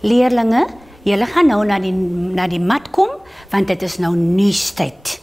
Leerlinge, julle gaan nou na die na die mat kom want dit is nou nuustyd.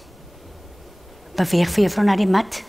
Beweeg vir juffrou na die mat.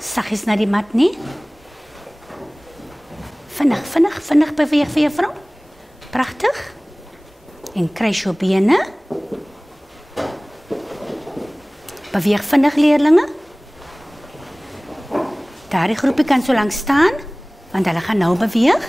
Saggies na die mat nie. Vinnig, vinnig, vinnig beweeg vir juffrou. Pragtig. En kruis jou bene. Beweeg vinnig leerlinge. Daardie groepie kan so lank staan want hulle gaan nou beweeg.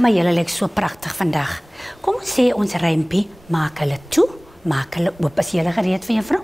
Maar julle lyk so pragtig vandag. Kom ons sê ons rympie, maak hulle toe, maak hulle oop. Is julle gereed vir juffrou?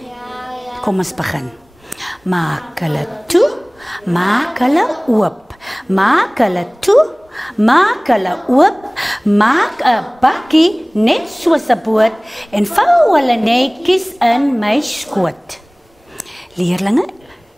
Ja, ja. Kom ons begin. Maak hulle toe, maak hulle oop. Maak hulle toe, maak hulle oop. Maak 'n bakkie net soos 'n boot en vou hulle netjies in my skoot. Leerlinge,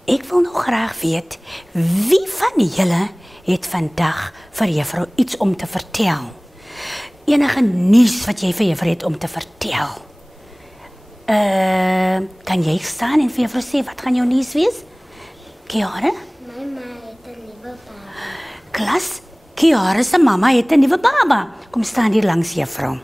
ek wil nou graag weet wie van julle het vandag vir juffrou iets om te vertel. Enige nuus wat jy vir juffrou het om te vertel. Uh, kan jy staan en vir juffrou sê wat gaan jou nuus wees? Kiara? My ma het 'n nuwe baba. Klas, Kiara se mamma het 'n nuwe baba. Kom staan hier langs juffrou.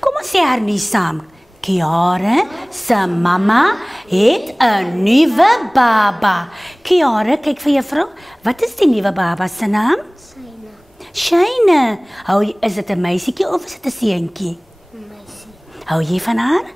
Kom ons sê haar nuus saam. Kiara se mamma het 'n nuwe baba. Kiara, kyk vir juffrou. Wat is die nuwe baba se naam? Syna, Shayne. Hou is dit 'n meisietjie of is dit 'n seentjie? meisie. Hou jy van haar?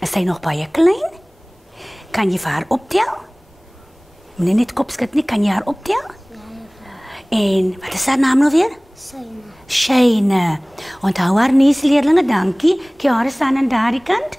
Is sy nog baie klein? Kan jy vir haar optel? Moenie net kop skud nie, kan jy haar optel? Ja, juffrou. En wat is haar naam nou weer? Syna. Shayne. Onthou haar nuus leerlinge, dankie. Kiara staan aan daardie kant.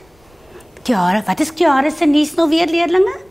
Kiara, wat is Kiara se nuus nou weer leerlinge?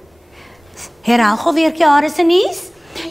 Herhaal gou weer Kiara se nuus.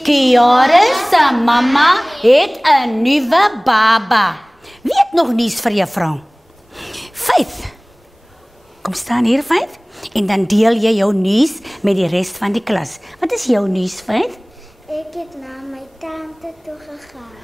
Kiara se mamma het 'n nuwe baba. Wie het nog nuus vir juffrou? Faith. Kom staan hier, Faith. En dan deel jy jou nuus met die res van die klas. Wat is jou nuus, Faith? Ek het na my tante toe gegaan.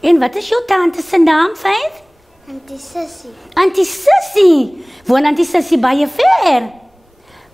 En wat is jou tante se naam, Faith? Antie Sissie. Antie Sissie. Woon Antie Sissie baie ver?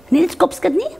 Nee, dit kopskud nie.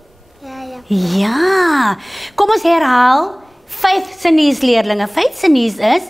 Ja. Kom ons herhaal. Faith se nuus leerlinge. Faith se nuus is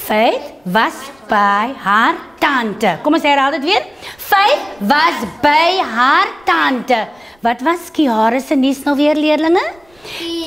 Faith was by haar tante. Kom ons herhaal dit weer. Faith was by haar tante. Wat was Kiara se nuus nou weer leerlinge?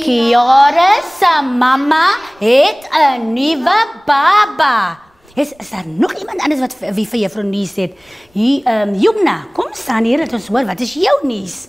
Kiara se mamma het 'n nuwe baba. Is, is daar nog iemand anders wat wie vir juffrou nuus het? Hier ehm um, Jumna, kom staan hier dat ons hoor wat is jou nuus?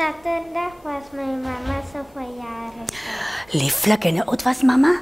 Saterdag was my mamma se verjaarsdag. Lieflik en oud was mamma?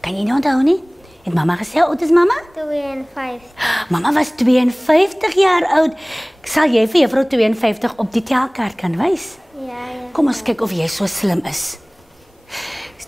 Kan jy nou onthou nie? Het mamma gesê oud is mamma? 52. Mamma was 52 jaar oud. Sal jy vir juffrou 52 op die telkaart kan wys? Ja, ja. Kom ons kyk of jy so slim is.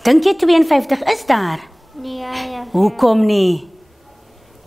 Dink jy 52 is daar? Nee, ja, ja. Hoekom nie?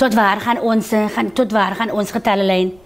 Tot waar gaan ons eh, gaan tot waar gaan ons getallelyn?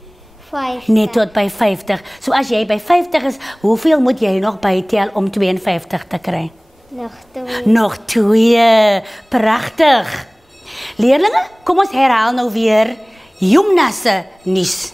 50. Net tot by 50. So as jy by 50 is, hoeveel moet jy nog bytel om 52 te kry? Nog 2. Nog 2. Pragtig. Leerlinge, kom ons herhaal nou weer Jumna se nuus.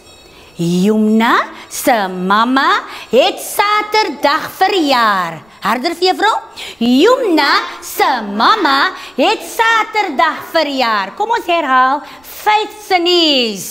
Jumna se mamma het Saterdag verjaar. Harder vir juffrou. Jumna se mamma het Saterdag verjaar. Kom ons herhaal vyf se nuus.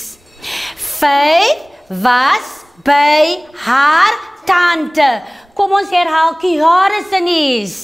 Vyf was by haar tante. Kom ons herhaal Kiara se nuus.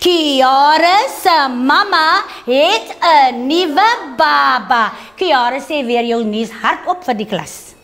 Kiara se mamma het 'n nuwe baba. Kiara sê weer jou nuus hardop vir die klas.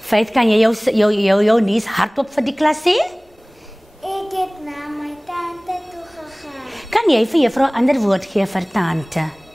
Faith, kan jy jou jou jou, jou nuus hardop vir die klas sê? Ek het na my tante toe gegaan. Kan jy vir juffrou ander woord gee vir tante?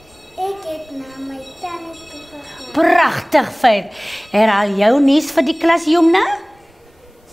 Pragtig, Faith. Herhaal jou nuus vir die klas, Jomna.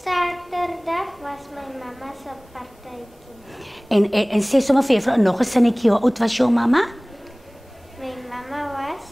Saterdag was my mamma se partytjie. En, en en sê sommer vir juffrou nog 'n sinnetjie, hoe oud was jou mamma? My mamma was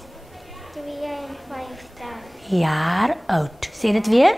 52. Jaar oud. Sê dit weer.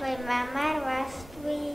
My mamma was 2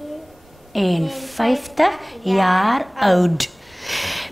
En 50 jaar oud.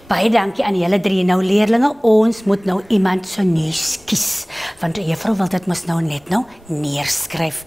Baie dankie aan julle drie. Nou leerlinge, ons moet nou iemand se nuus kies. Want die juffrou wil dit mos nou net nou neerskryf.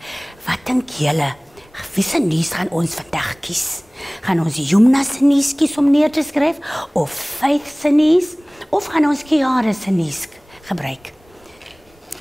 Wat dink julle? Wie se nuus gaan ons vandag kies? Gaan ons Jumna se nuus kies om neer te skryf of Faith se nuus of gaan ons Kiara se nuus gebruik?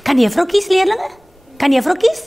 Kan juffrou kies leerlinge? Kan juffrou kies?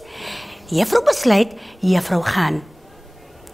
Juffrou besluit, juffrou gaan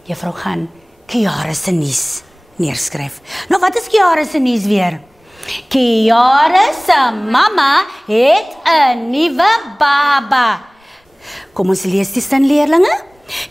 Juffrou gaan Kiara se nuus neerskryf. Nou wat is Kiara se nuus weer? Kiara se mamma het 'n nuwe baba. Kom ons lees die sin leerlinge.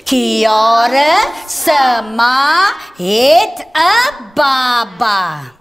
Kiara se ma het 'n baba.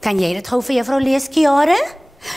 Kan jy dit gou vir juffrou lees Kiara?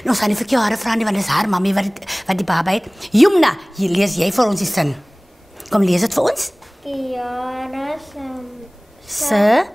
Ons gaan nie vir Kiara vra nie want dis haar mammie wat dit, wat die baba het. Jumna, hier lees jy vir ons die sin. Kom lees dit vir ons. Kiara se Se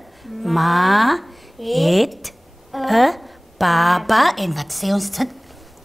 ma het 'n baba en wat sê ons dit?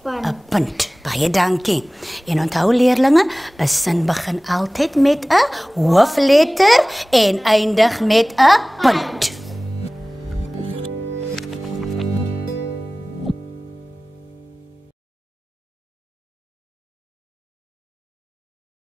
'n. Punt. Baie dankie. En onthou leerlinge, 'n sin begin altyd met 'n hoofletter en eindig met 'n punt.